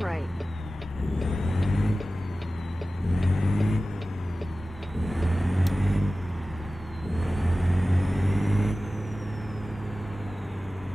Right.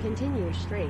Continue straight.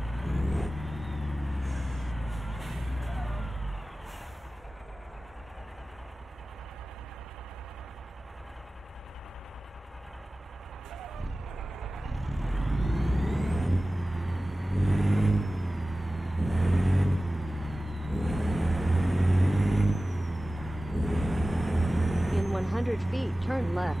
100 feet, turn left.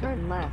Turn left.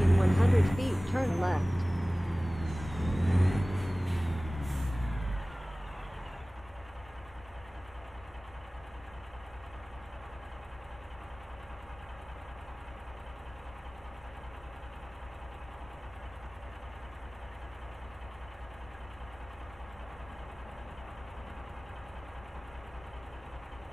In 100 feet, turn left.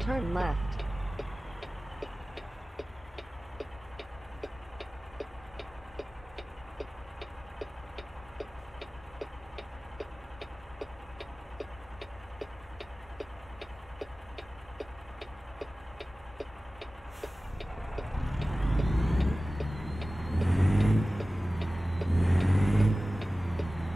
Turn left.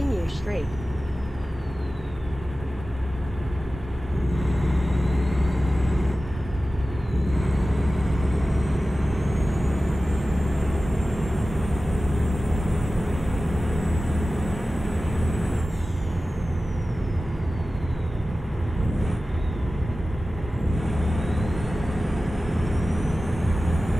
Continue straight.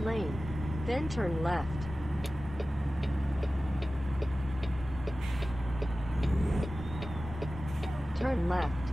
Lane, then turn left. Turn left.